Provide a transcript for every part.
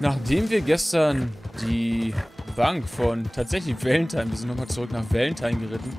Nachdem wir gestern die Bank von tatsächlich Valentine, wir sind nochmal zurück nach Valentine geritten,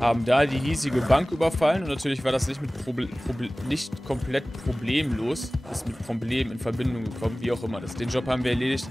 haben da die hiesige Bank überfallen und natürlich war das nicht, mit Proble Proble nicht komplett problemlos, ist mit Problemen in Verbindung gekommen, wie auch immer. Das, den Job haben wir erledigt.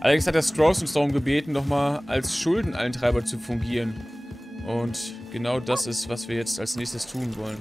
Allerdings hat der Strauss uns darum gebeten, nochmal als Schuldeneintreiber zu fungieren. Und genau das ist, was wir jetzt als nächstes tun wollen.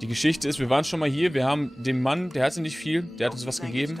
Die Geschichte ist, wir waren schon mal hier, wir haben dem Mann, der hatte nicht viel, der hat uns was gegeben.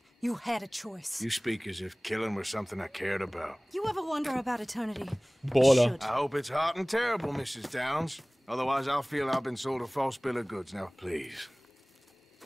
You had a choice. You speak as if killing was something I cared about. You ever wonder about eternity? Baller. Should. I hope it's hot and terrible, Mrs. Downs. Otherwise, I'll feel I've been sold a false bill of goods. Now, please,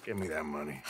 give me that money.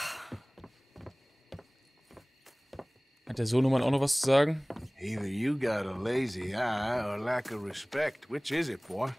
Hat der Sohnemann auch noch was zu sagen? Either you got a lazy eye or lack of respect. Which is it, boy?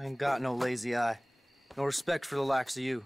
I ain't got no lazy eye. No respect for the likes of you.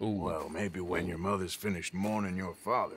Oh, Well, maybe when your mother's finished mourning your father,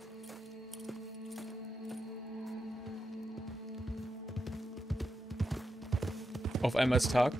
Auf einmal ist Tag.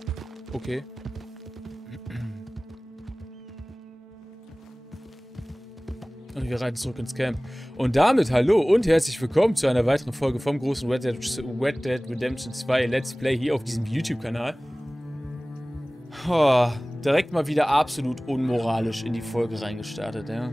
Okay. Und wir reiten zurück ins Camp. Und damit hallo und herzlich willkommen zu einer weiteren Folge vom großen Red Dead, Red Dead Redemption 2 Let's Play hier auf diesem YouTube-Kanal. Oh, direkt mal wieder absolut unmoralisch in die Folge reingestartet, ja.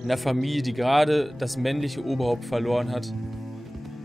In der Familie, die gerade das männliche Oberhaupt verloren hat,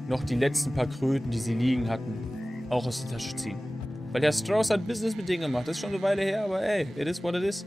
noch die letzten paar Kröten, die sie liegen hatten, auch aus der Tasche ziehen. Weil der Strauss hat Business mit denen gemacht. Das ist schon eine Weile her, aber ey, it is what it is.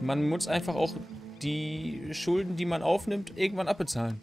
Man muss einfach auch die Schulden, die man aufnimmt, irgendwann abbezahlen.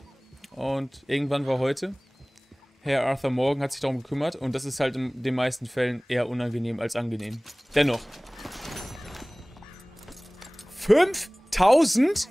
Und irgendwann war heute. Herr Arthur Morgan hat sich darum gekümmert und das ist halt in den meisten Fällen eher unangenehm als angenehm. Dennoch. 5000?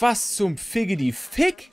Was zum Figgedy Fick?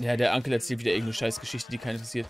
Ja, der Onkel erzählt wieder irgendeine Scheißgeschichte, die keinen interessiert.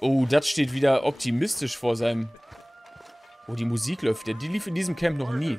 Oh, das steht wieder optimistisch vor seinem... Oh, die Musik läuft wieder. Die lief in diesem Camp noch nie.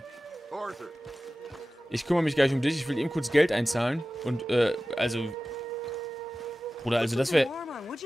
Ich kümmere mich gleich um dich. Ich will eben kurz Geld einzahlen. Und, äh, also... Bruder, also das wäre...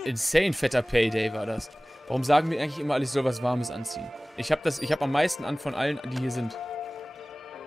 Insane fetter Payday war das. Warum sagen wir eigentlich immer, ich soll was Warmes anziehen? Ich habe das, ich habe am meisten an von allen, die hier sind.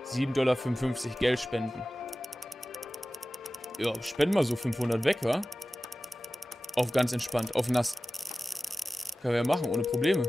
7,55 Dollar Geld spenden. Ja, spenden mal so 500 weg, wa? Auf ganz entspannt, auf nass. Können wir ja machen, ohne Probleme.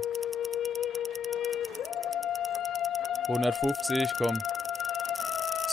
150, komm.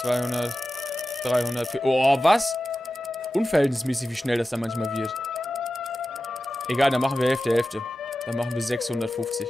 200, 300, 400. Oh, was? Unverhältnismäßig, wie schnell das da manchmal wird. Egal, dann machen wir Hälfte, Hälfte. Dann machen wir 650.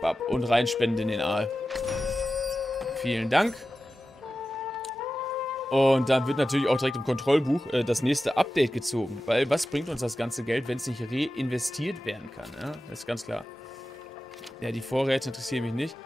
Bap, und reinspenden in den Aal. Vielen Dank. Und dann wird natürlich auch direkt im Kontrollbuch äh, das nächste Update gezogen. Weil was bringt uns das ganze Geld, wenn es nicht reinvestiert werden kann? Ja? Das ist ganz klar. Ja, die Vorräte interessieren mich nicht.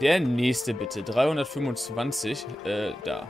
Der nächste bitte. 325. Äh, da.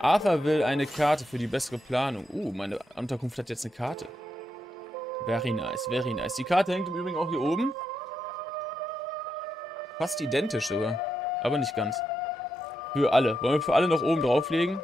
Arthur will eine Karte für die bessere Planung. Uh, meine Unterkunft hat jetzt eine Karte. Very nice, very nice. Die Karte hängt im Übrigen auch hier oben. Fast identisch sogar. Aber nicht ganz. Für alle. Wollen wir für alle noch oben drauflegen?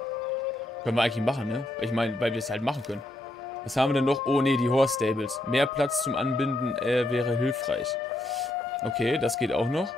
Können wir eigentlich machen, ne? Ich meine, weil wir es halt machen können. Was haben wir denn noch? Oh, ne, die Horse Stables. Mehr Platz zum Anbinden äh, wäre hilfreich. Okay, das geht auch noch.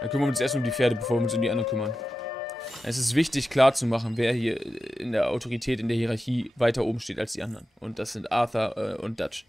Dann kümmern wir uns erst um die Pferde, bevor wir uns um die anderen kümmern. Es ist wichtig, klar zu machen, wer hier in der Autorität, in der Hierarchie weiter oben steht als die anderen. Und das sind Arthur äh, und Dutch.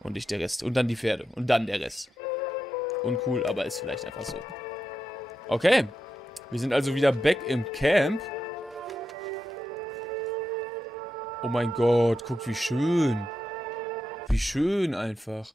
Und nicht der Rest. Und dann die Pferde. Und dann der Rest. Uncool, aber ist vielleicht einfach so. Okay. Wir sind also wieder back im Camp. Oh mein Gott, guck wie schön. Wie schön einfach.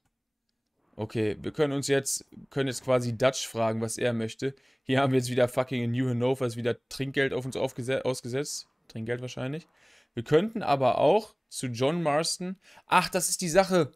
Okay, wir können uns jetzt, können jetzt quasi Dutch fragen, was er möchte. Hier haben wir jetzt wieder fucking in New Hanover, ist wieder Trinkgeld auf uns ausgesetzt. Trinkgeld wahrscheinlich. Wir könnten aber auch zu John Marston. Ach, das ist die Sache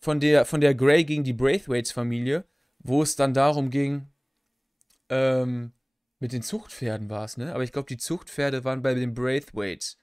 von der, von der Grey gegen die Braithwaites Familie, wo es dann darum ging, ähm, mit den Zuchtpferden war es, ne? Aber ich glaube, die Zuchtpferde waren bei den Braithwaites.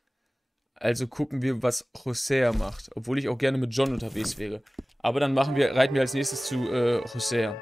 Also gucken wir, was Hosea macht. Obwohl ich auch gerne mit John unterwegs wäre. Aber dann machen wir, reiten wir als nächstes zu äh, Hosea.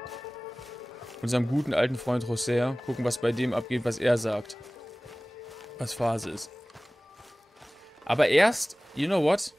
Unserem guten alten Freund Hosea. Gucken, was bei dem abgeht, was er sagt. Was Phase ist. Aber erst, you know what?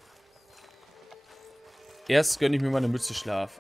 Erst gönne ich mir mal eine Mütze Schlaf.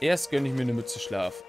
Erst gönne ich mir eine Mütze Schlaf.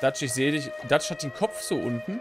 Dutch, ich sehe dich. Dutch hat den Kopf so unten.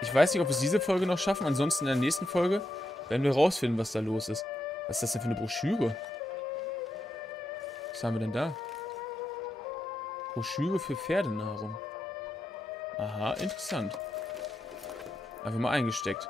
Ich weiß nicht, ob wir es diese Folge noch schaffen. Ansonsten in der nächsten Folge werden wir rausfinden, was da los ist. Was ist das denn für eine Broschüre? Was haben wir denn da? Broschüre für Pferdenahrung. Aha, interessant. Einfach mal eingesteckt.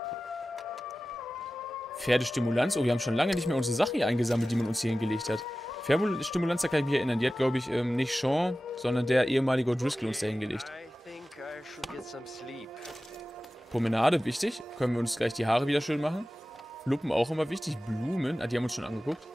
Pferdestimulanz. Oh, wir haben schon lange nicht mehr unsere Sache hier eingesammelt, die man uns hier hingelegt hat. Pferdestimulanz, da kann ich mich erinnern. Die hat, glaube ich, ähm, nicht Sean, sondern der ehemalige O'Driscoll uns da hingelegt. Promenade, wichtig. Können wir uns gleich die Haare wieder schön machen. Luppen auch immer wichtig. Blumen, ah, die haben uns schon angeguckt.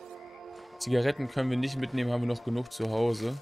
Zigaretten können wir nicht mitnehmen, haben wir noch genug zu Hause.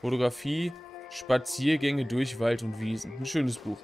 Fotografie, Spaziergänge durch Wald und Wiesen. Ein schönes Buch.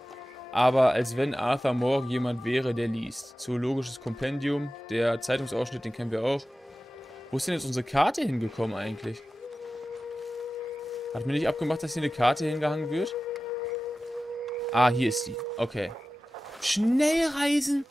Aber als wenn Arthur Morgan jemand wäre, der liest. Zoologisches Kompendium, der Zeitungsausschnitt, den kennen wir auch. Wo ist denn jetzt unsere Karte hingekommen eigentlich? Hat mir nicht abgemacht, dass hier eine Karte hingehangen wird? Ah, hier ist die. Okay. Schnell reisen.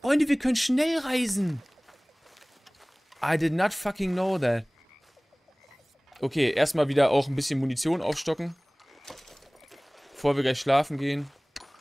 Freunde, wir können schnell reisen. I did not fucking know that. Okay, erstmal wieder auch ein bisschen Munition aufstocken. Bevor wir gleich schlafen gehen.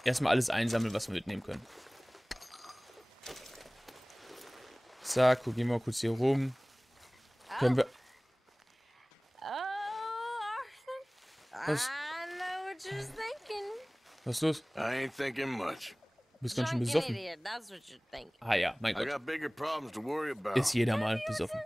Erstmal alles einsammeln, was wir mitnehmen können. Zack, gucken wir mal kurz hier rum. Können wir... Was? Was ist los? I ain't thinking much. Du bist ganz schön besoffen. Ah ja, mein I Gott. got bigger problems to worry about. Ist jeder mal besoffen.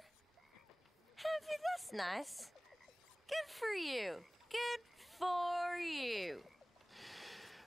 Heavy, that's nice. Good for you. Good for you.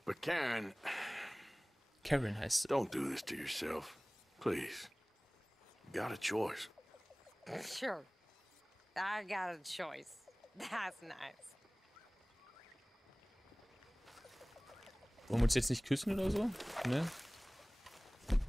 But Karen, Karen heißt sie. don't do this to yourself. Please. You got a choice. Sure. I got a choice. That's nice. Wollen wir uns jetzt nicht küssen oder so? Ne?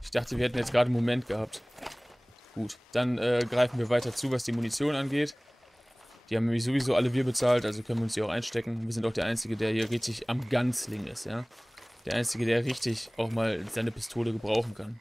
Ich dachte, wir hätten jetzt gerade einen Moment gehabt. Gut, dann äh, greifen wir weiter zu, was die Munition angeht. Die haben nämlich sowieso alle wir bezahlt, also können wir uns die auch einstecken. Wir sind auch der Einzige, der hier richtig am Ganzling ist, ja. Der Einzige, der richtig auch mal seine Pistole gebrauchen kann.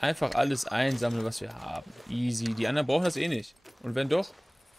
Einfach alles einsammeln, was wir haben. Easy. Die anderen brauchen das eh nicht. Und wenn doch,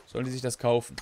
sollen die sich das kaufen.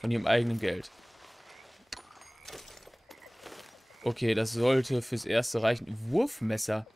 Von ihrem eigenen Geld. Okay, das sollte fürs Erste reichen. Wurfmesser.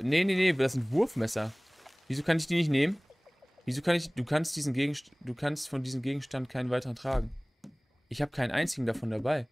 Nee, nee, nee, das sind Wurfmesser. Wieso kann ich die nicht nehmen? Wieso kann ich... Du kannst diesen Gegenstand... Du kannst von diesem Gegenstand keinen weiteren tragen. Ich habe keinen einzigen davon dabei.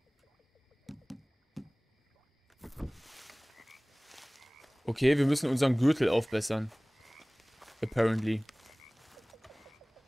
Okay, wir müssen unseren Gürtel aufbessern. Apparently.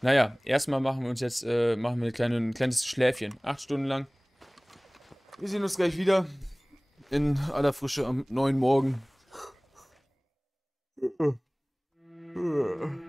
Naja, erstmal machen wir uns jetzt... Äh, machen wir eine kleine, ein kleines Schläfchen. Acht Stunden lang. Wir sehen uns gleich wieder. In aller Frische am neuen Morgen.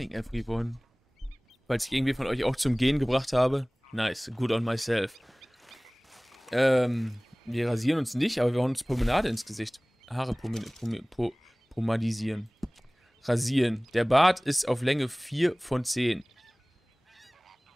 morning, everyone. Falls ich irgendwie von euch auch zum Gehen gebracht habe. Nice, good on myself. Ähm, wir rasieren uns nicht, aber wir hauen uns Promenade ins Gesicht. Haare pomi- pomi- po pomadisieren. Rasieren. Der Bart ist auf Länge 4 von 10.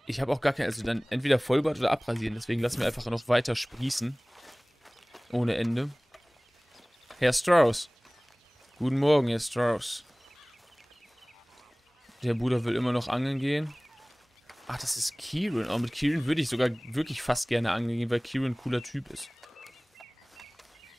Ich habe auch gar kein, also dann entweder Vollbart oder abrasieren. Deswegen lassen wir einfach noch weiter sprießen. Ohne Ende. Herr Strauss. Guten Morgen, Herr Strauss. Der Bruder will immer noch angeln gehen. Ach, das ist Kieran. Oh, mit Kieran würde ich sogar wirklich fast gerne angeln gehen, weil Kieran ein cooler Typ ist.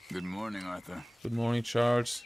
Good morning, Arthur. Good morning, Charles.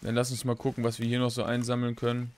Dann lass uns mal gucken, was wir hier noch so einsammeln können.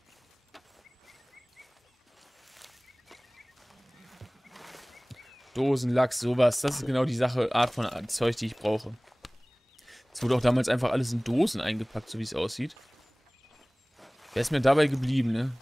Dosenlachs, sowas. Das ist genau die Sache, Art von Zeug, die ich brauche. Es wurde auch damals einfach alles in Dosen eingepackt, so wie es aussieht. Wer ist mir dabei geblieben, ne?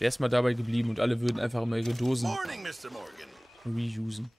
Wer ist mal dabei geblieben und alle würden einfach immer ihre Dosen Morning, Mr. Morgan. reusen.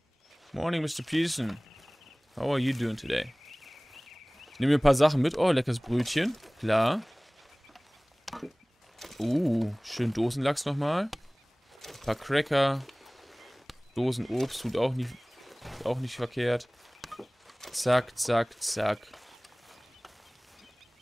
Morning, Mr. Pearson. How are you doing today? Ich nehme mir ein paar Sachen mit. Oh, leckeres Brötchen. Klar. Uh, schön Dosenlachs nochmal. Ein paar Cracker. Dosenobst tut auch nicht, auch nicht verkehrt. Zack, zack, zack.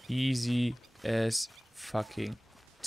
Easy as fucking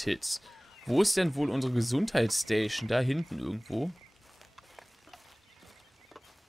tits. Wo ist denn wohl unsere Gesundheitsstation? Da hinten irgendwo.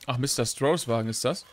Ach, Mr. Strauss Wagen ist das?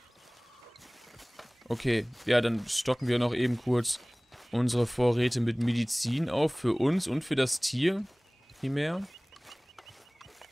Okay, ja, dann stocken wir noch eben kurz unsere Vorräte mit Medizin auf. Für uns und für das Tier. Primär.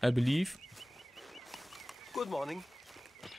I believe. Good morning.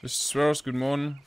Mr. Strauss, good morning.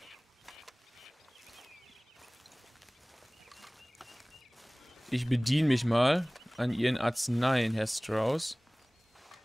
Ich bediene mich mal an Ihren Arzneien, Herr Strauss.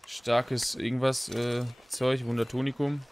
Starkes irgendwas, äh, Zeug, Wundertonikum.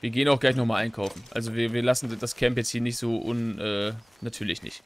Wir gehen auch gleich nochmal einkaufen. Also wir, wir lassen das Camp jetzt hier nicht so un... Äh, natürlich nicht.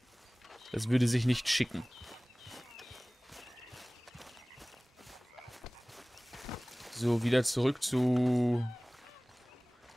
Das würde sich nicht schicken. So, wieder zurück zu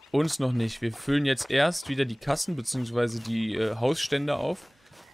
uns noch nicht. Wir füllen jetzt erst wieder die Kassen bzw. die äh, Hausstände auf.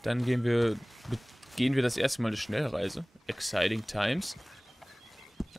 Dann gehen wir, gehen wir das erste Mal eine Schnellreise. Exciting Times.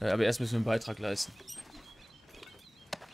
Äh, aber erst müssen wir einen Beitrag leisten.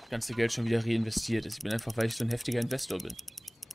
Das ganze Geld schon wieder reinvestiert ist. Ich bin einfach, weil ich so ein heftiger Investor bin.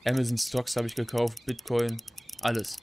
Amazon Stocks habe ich gekauft, Bitcoin, alles.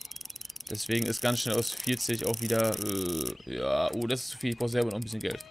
Deswegen ist ganz schnell aus 40 auch wieder, äh, ja, oh, das ist zu viel. Ich brauche selber noch ein bisschen Geld.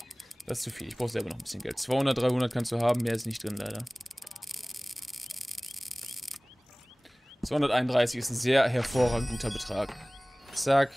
Das ist zu viel. Ich brauche selber noch ein bisschen Geld. 200, 300 kannst du haben, mehr ist nicht drin, leider. 231 ist ein sehr hervorragend guter Betrag. Zack.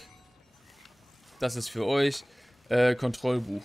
Das ist für euch. Äh, Kontrollbuch.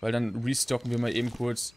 Weil dann restocken wir mal eben kurz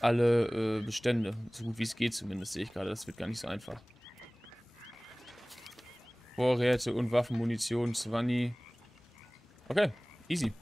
alle äh, Bestände. So gut wie es geht zumindest, sehe ich gerade. Das wird gar nicht so einfach. Vorräte und Waffen, Munition, 20. Okay, easy.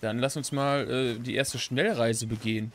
Dann lass uns mal äh, die erste Schnellreise begehen.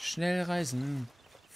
Schnell reisen.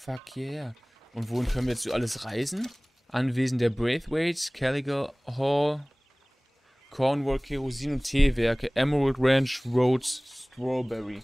Fuck yeah. Und wohin können wir jetzt so alles reisen? Anwesen der Braithwaites, Caliger Hall, Cornwall, Kerosin und Teewerke, Emerald Ranch, Rhodes, Strawberry.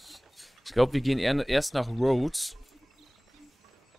Ich glaube, wir gehen erst nach Rhodes.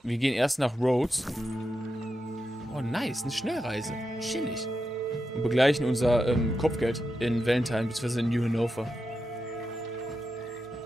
Wir gehen erst nach Rhodes. Oh, nice. Eine Schnellreise. Chillig. Und begleichen unser ähm, Kopfgeld in Valentine, beziehungsweise in New Hannover.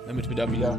Damit wir da wieder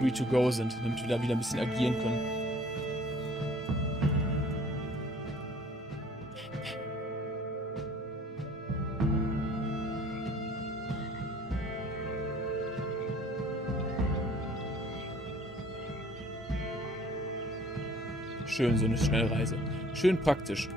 free to go sind. Damit wir da wieder ein bisschen agieren können. Schön, so eine Schnellreise. Schön praktisch.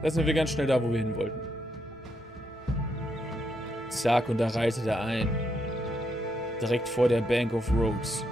Da sind wir ganz schnell da, wo wir hin wollten. Zack, und da reitet er ein. Direkt vor der Bank of Rhodes.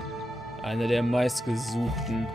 Einer der meistgesuchten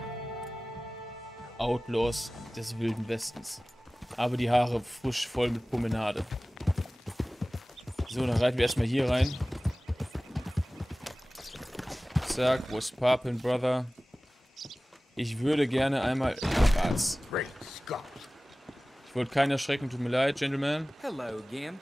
Outlaws des Wilden Westens. Aber die Haare frisch voll mit Promenade. So, dann reiten wir erstmal hier rein. Zack, what's poppin', brother? Ich würde gerne einmal... Scott. Ich wollte keinen erschrecken, tut mir leid, Gentlemen. Hello again.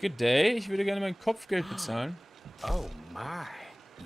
Good day, ich würde gerne mein Kopfgeld bezahlen. Oh my.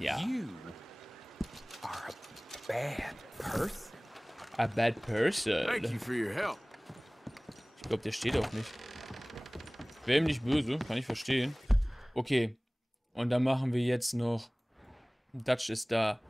Ja. You are a bad person. A bad person. Thank you for your help. Ich glaube, der steht auch nicht. Wäre ihm nicht böse, kann ich verstehen. Okay. Und dann machen wir jetzt noch. Dutch ist da.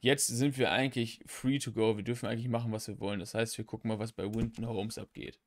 Jetzt sind wir eigentlich free to go. Wir dürfen eigentlich machen, was wir wollen. Das heißt, wir gucken mal, was bei Winton Holmes abgeht.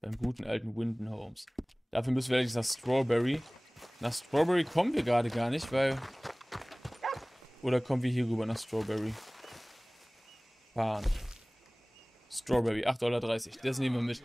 Beim guten alten Winton Holmes. Dafür müssen wir allerdings nach Strawberry. Nach Strawberry kommen wir gerade gar nicht, weil... Oder kommen wir hier rüber nach Strawberry? fahren. Strawberry, 8,30 Dollar. Das nehmen wir mit.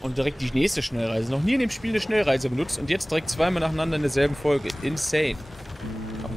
Und direkt die nächste Schnellreise. Noch nie in dem Spiel eine Schnellreise benutzt und jetzt direkt zweimal nacheinander in derselben Folge. Insane.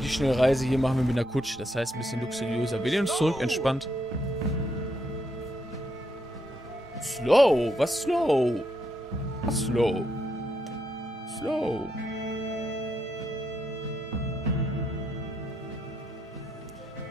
Die Schnellreise hier machen wir mit einer Kutsche. Das heißt ein bisschen luxuriöser. Wir lehnen uns zurück, entspannt. Slow? Was slow? Was slow? Slow.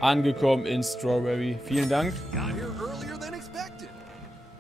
Angekommen in Strawberry. Vielen Dank.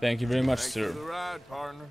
Thank you very much, sir. for the ride, partner.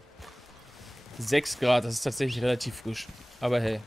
6 Grad, das ist tatsächlich relativ frisch. Aber hey.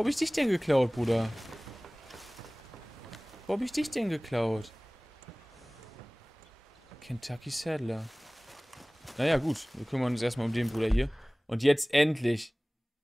Wo hab ich dich denn geklaut, Bruder? Wo hab ich dich denn geklaut? Kentucky Saddler. Naja, gut. Wir kümmern uns erstmal um den Bruder hier. Und jetzt endlich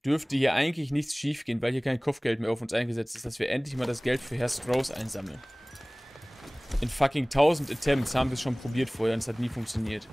dürfte hier eigentlich nichts schiefgehen, weil hier kein Kopfgeld mehr auf uns eingesetzt ist, dass wir endlich mal das Geld für Herr Strauss einsammeln. In fucking 1000 Attempts haben wir es schon probiert vorher und es hat nie funktioniert.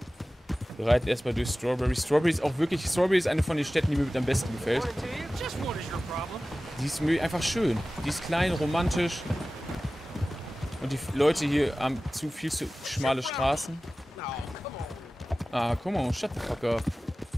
Reiten erstmal durch Strawberry. Strawberry ist auch wirklich. Strawberry ist eine von den Städten, die mir mit am besten gefällt. Die ist einfach schön. Die ist klein, romantisch. Und die Leute hier haben zu viel zu schmale Straßen. Ah, come on, shut the fuck up.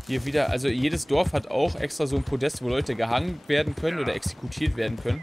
Hier wieder, also jedes Dorf hat auch extra so ein Podest, wo Leute gehangen werden können oder exekutiert werden können.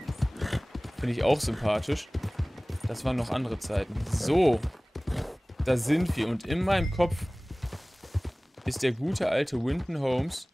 Finde ich auch sympathisch. Das waren noch andere Zeiten. So. Da sind wir. Und in meinem Kopf ist der gute alte Winton Holmes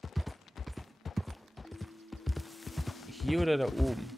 hier oder da oben?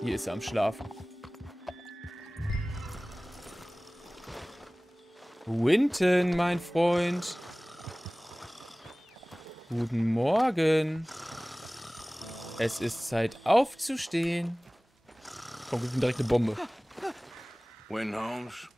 Hier ist er am Schlafen. Winton, mein Freund. Guten Morgen. Es ist Zeit aufzustehen. Komm, gib ihm direkt eine Bombe. Win Holmes.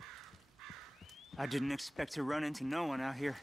I didn't expect to run into no one out here.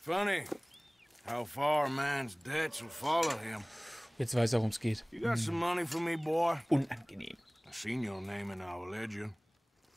Funny how far a man's debts will follow him. Jetzt weiß er, worum es geht. You got some money for me, boy? Unangenehm. I seen your name in our ledger.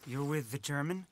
You're with the German?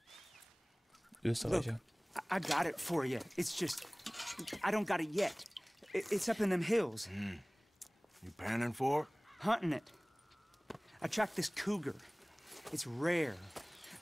Österreicher. I, I got it for you. It's just, I don't got it yet. It's up in them hills. You panning for it? Hunting it. I tracked this cougar. It's rare.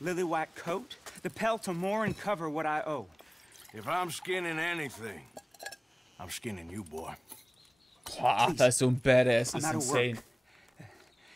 Lily white coat, the pelt to more and cover what I owe. If I'm skinning anything, I'm skinning you, boy. Boah, da ist so ein Badass. Das ist insane.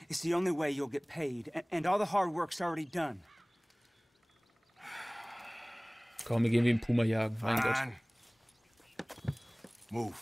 It's the only way you'll get paid, and, all the hard work's already done. Komm, wir gehen wie ein Puma jagen. Mein Gott. Move.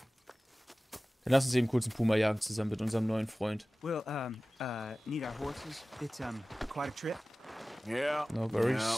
Dann lass uns eben kurz einen Puma jagen zusammen mit unserem neuen Freund. We'll, um, uh, need our horses. It's, um, quite a trip. Yeah. No worries. yeah.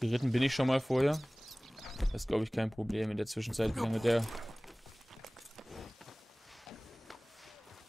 Geritten bin ich schon mal vorher. Das ist, glaube ich, kein Problem in der Zwischenzeit, wie lange der...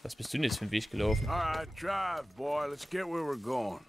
Was bist du denn jetzt für einen Weg gelaufen? All right, drive, boy. Let's get where we're going.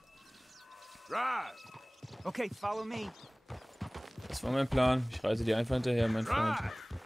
Drive. Okay, follow me. Das war mein Plan. Ich reise dir einfach hinterher, mein Freund.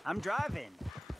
I'm driving.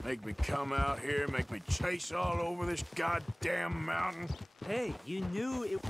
Make me come out here, make me chase all over this goddamn mountain. Hey, you knew it.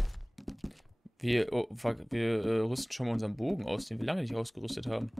Wir, oh, fuck, wir äh, rüsten schon mal unseren Bogen aus, den wir lange nicht ausgerüstet haben.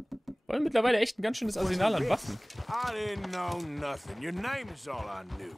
Weil mittlerweile echt ein ganz schönes Arsenal an Waffen. I didn't know nothing. Your name is all I knew.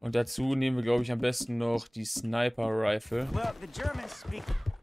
Und dazu nehmen wir, glaube ich, am besten noch die Sniper Rifle,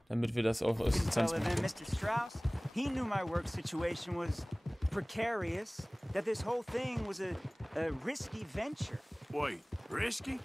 damit wir das auch aus Distanz machen. than Mr. Strauss. He knew my work situation was precarious, that this whole thing was a, a risky venture. Wait, risky?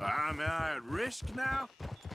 I'm at risk now?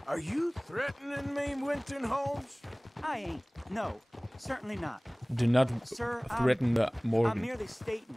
Are you threatening me, Winton Holmes? I ain't. No, certainly not. Do not Sir, I'm- threaten the I'm merely stating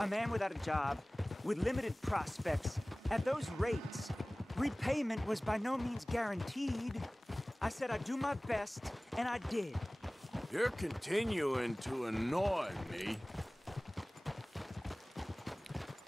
a man without a job, with limited prospects, at those rates, repayment was by no means guaranteed. I said I'd do my best, and I did. You're continuing to annoy me.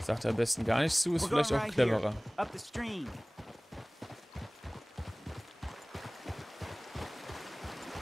Sagt er am besten gar nichts zu, ist We're vielleicht auch right cleverer. here, up the stream.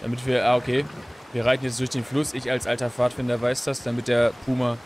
Damit wir, ah okay, wir reiten jetzt durch den Fluss. Ich als alter Pfadfinder weiß das, damit der Puma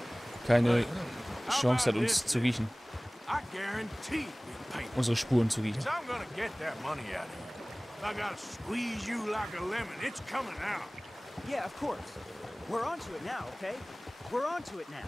keine Chance hat, uns zu riechen. Unsere Spuren zu riechen. Yeah, of course. We're onto it now, okay? We're onto it now.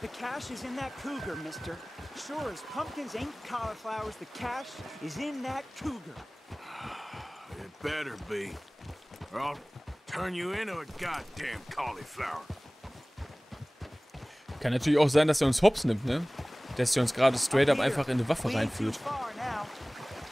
The cash is in that cougar, mister. Sure as pumpkins ain't cauliflowers, the cash is in that cougar. It better be. Or I'll turn you into a goddamn cauliflower. Kann natürlich auch sein, dass er uns hops nimmt, ne? Dass er uns gerade straight up Here, einfach in eine Waffe we ain't too reinführt.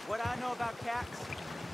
What I know about cats,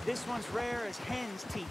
this one's rare as hen's teeth.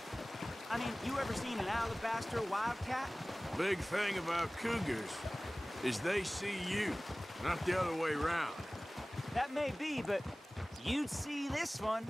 I mean, you ever seen an alabaster wildcat? Big thing about cougars is they see you, not the other way around. That may be, but you'd see this one.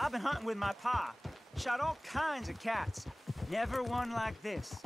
I've been hunting with my pa. Shot all kinds of cats. Never one like this.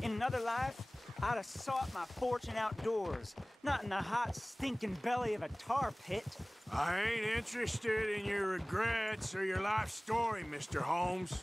In another life, I'd have sought my fortune outdoors, not in the hot, stinking belly of a tar pit. I ain't interested in your regrets or your life story, Mr. Holmes.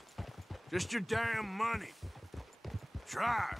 Just your damn money. Drive.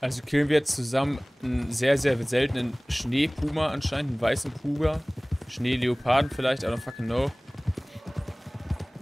Also killen wir jetzt zusammen einen sehr, sehr seltenen Schneepuma anscheinend, einen weißen Puma. Schneeleoparden vielleicht, I don't fucking know.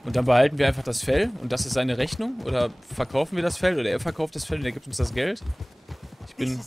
Und dann behalten wir einfach das Fell und das ist seine Rechnung? Oder verkaufen wir das Fell oder er verkauft das Fell und er gibt uns das Geld? Ich bin...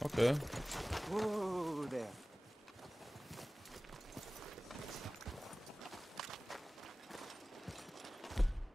Okay.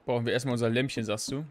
Brauchen wir erstmal unser Lämpchen, sagst du?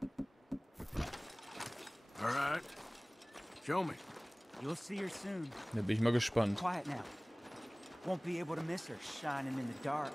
All right. Show me. You'll see her soon. Da bin ich mal gespannt. Quiet now. Won't be able to miss her shining in the dark.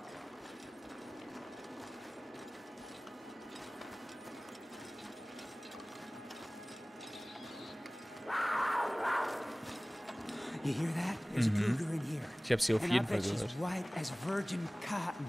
You hear that? There's a mm-hmm. cougar in here. Ich habe sie auf And I jeden Fall bet she's gehört. white as virgin cotton.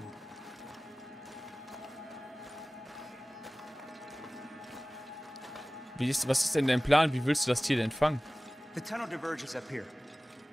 Wie ist, was ist denn dein Plan? Wie willst du das Tier denn fangen? The tunnel diverges up here.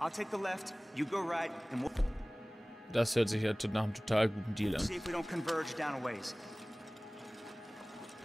I'll take the left, you go right, and we'll Das hört sich ja nach einem total guten Deal an. see if we don't converge down a ways.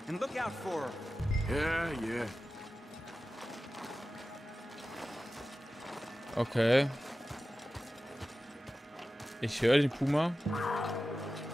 And look out for Yeah, yeah. Okay. Ich höre den Puma.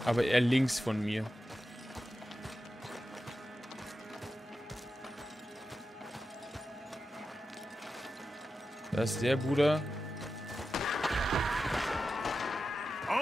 Aber er links von mir. Da ist der Bruder.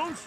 Holmes?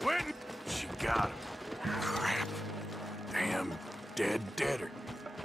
When? She got him. Crap. Damn dead deader.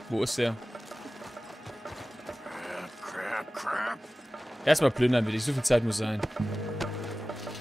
Wo ist der? Crap, crap, crap. Erstmal plündern will ich. So viel Zeit muss sein.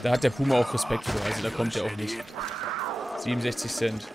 Da hat der Puma auch Respekt vor. Also da kommt er auch nicht. 67 Cent.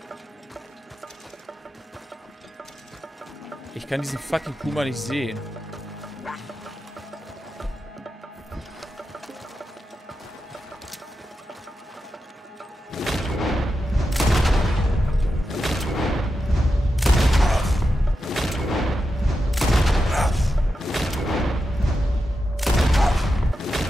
Ich kann diesen fucking Puma nicht sehen.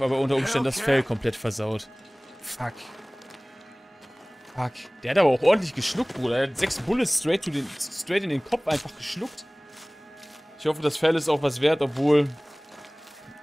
Aber unter Umständen das Fell komplett versaut. Fuck. Fuck. Der hat aber auch ordentlich geschluckt, Bruder. Er hat sechs Bullets straight, to den, straight in den Kopf einfach geschluckt. Ich hoffe, das Fell ist auch was wert, obwohl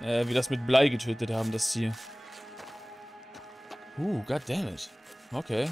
äh, wir das mit Blei getötet haben, das Tier. Uh, goddammit. Okay.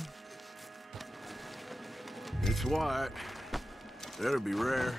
It's white. That'll be rare.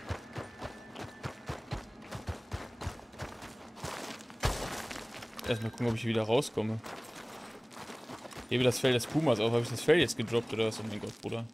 Erstmal gucken, ob ich wieder rauskomme. Hebe das Fell des Pumas auf. Habe ich das Fell jetzt gedroppt oder was? Oh mein Gott, Bruder.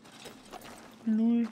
Lul.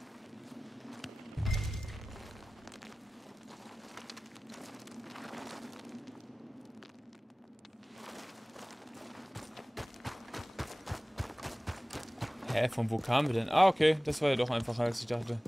Hä, von wo kamen wir denn? Ah, okay. Das war ja doch einfacher, als ich dachte.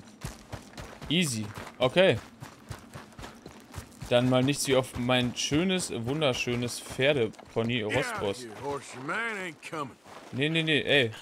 Easy. Okay. Dann mal nichts wie auf mein schönes, wunderschönes Pferdepony Rostboss. Nee, nee, nee, ey.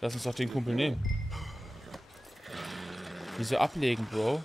Lass uns doch den Kumpel nehmen. Wieso ablegen, Bro?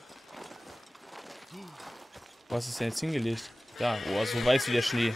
Was ist denn jetzt hingelegt? Da, oh, so weiß wie der Schnee.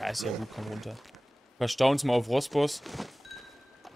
Ja, ist ja gut, komm runter. Verstauen uns mal auf Rosbos.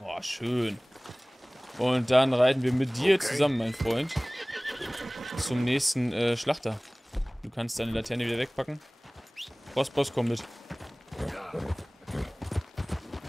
Oh, schön. Und dann reiten wir mit dir Okay. zusammen, mein Freund, zum nächsten äh, Schlachter. kannst deine Laterne wieder wegpacken. Boss, Boss, komm mit.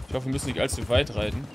Ich hoffe, wir müssen nicht allzu weit reiten.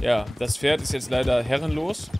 Ja, das Pferd ist jetzt leider herrenlos.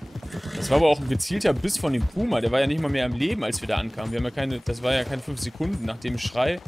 Das war aber auch ein gezielter Biss von dem Puma. Der war ja nicht mal mehr am Leben, als wir da ankamen. Wir haben ja keine, das war ja keine 5 Sekunden nach dem Schrei,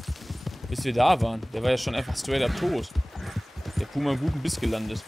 bis wir da waren. Der war ja schon einfach straight up tot. Der Puma einen guten Biss gelandet.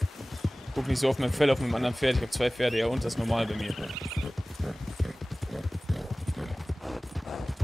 Guck nicht so auf mein Fell auf meinem anderen Pferd. Ich habe zwei Pferde, ja, und das ist normal bei mir.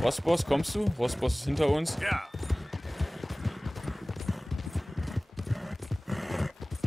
Rossboss, kommst du? Rossboss ist hinter uns. Ja.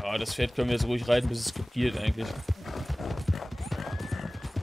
Ja, das Pferd können wir jetzt ruhig reiten, bis es kopiert eigentlich.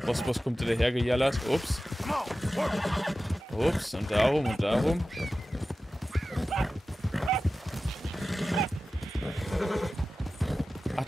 Rossboss kommt hinterher gejallert. Ups. Ups, und darum und darum.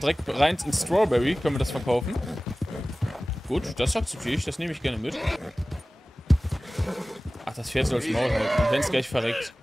Direkt rein in Strawberry. Können wir das verkaufen? Gut, das akzeptiere ich. Das nehme ich gerne mit. Ach, das Pferd soll das Maul halten. Wenn es gleich verreckt.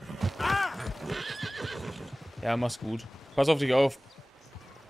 Ja, mach's gut. Pass auf dich auf.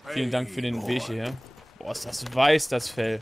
Vielen Dank für den Weg hierher. Boah, ist das weiß, das Fell.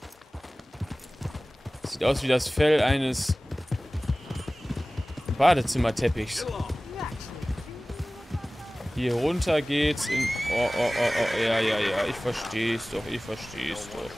Sieht aus wie das Fell eines Badezimmerteppichs. Hier runter geht's in... Oh, oh, oh, oh, ja, ja, ja, ich versteh's doch, ich versteh's doch.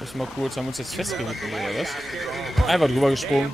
Muss mal kurz, haben wir uns jetzt festgehalten, oder was? Einfach drüber gesprungen.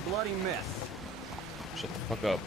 Shut the fuck up.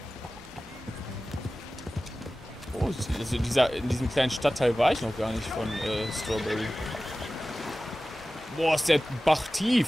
Oh, also dieser, in diesem kleinen Stadtteil war ich noch gar nicht von äh, Strawberry. Boah, ist der Bach tief.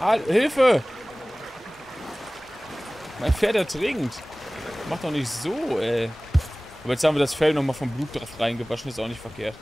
Halt, Hilfe! Mein Pferd ertrinkt. Mach doch nicht so, ey. Aber jetzt haben wir das Fell nochmal vom Blut drauf reingewaschen, ist auch nicht verkehrt.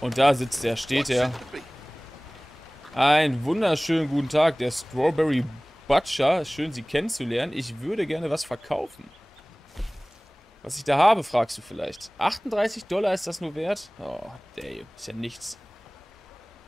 Und da sitzt er, steht er. Einen wunderschönen guten Tag, der Strawberry Butcher. Schön, Sie kennenzulernen. Ich würde gerne was verkaufen. Was ich da habe, fragst du vielleicht. 38 Dollar ist das nur wert? Oh, Dave, ist ja nichts.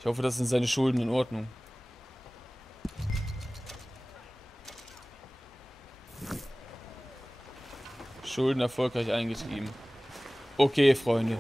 Ich hoffe, das sind seine Schulden in Ordnung. Schulden erfolgreich eingetrieben. Okay, Freunde.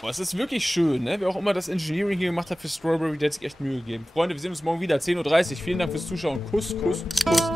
Boah, es ist wirklich schön, ne? Wer auch immer das Engineering hier gemacht hat für Strawberry, der hat sich echt Mühe gegeben. Freunde, wir sehen uns morgen wieder, 10.30 Uhr. Vielen Dank fürs Zuschauen. Kuss, Kuss, Kuss.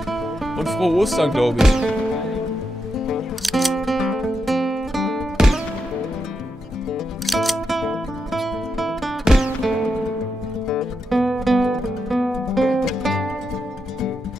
Und frohe Ostern, glaube ich.